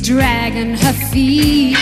dragging her feet.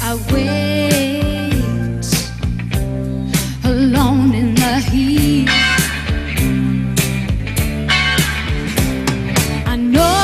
I wait alone in the heat. I know,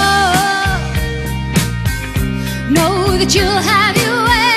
know that you'll have your way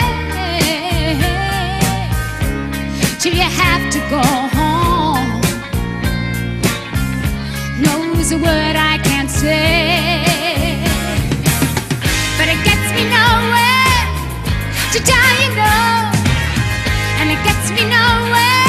till you have to go home. Knows a word I can't say, but it gets me nowhere to die, you know, and it gets me nowhere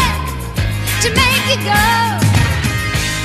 to make you go.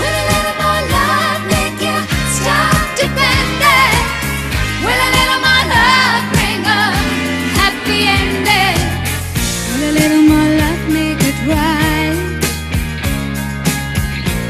Will a little more love make you stop depending? Will a little more love bring a happy ending? Will a little more love make it right?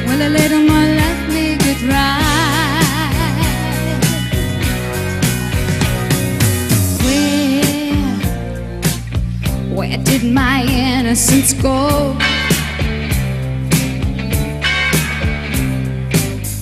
Will a little Where, did my innocence go?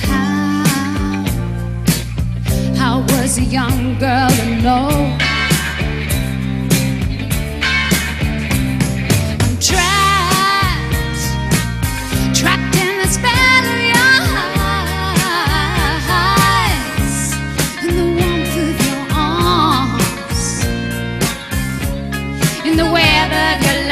How, how was a young girl to know?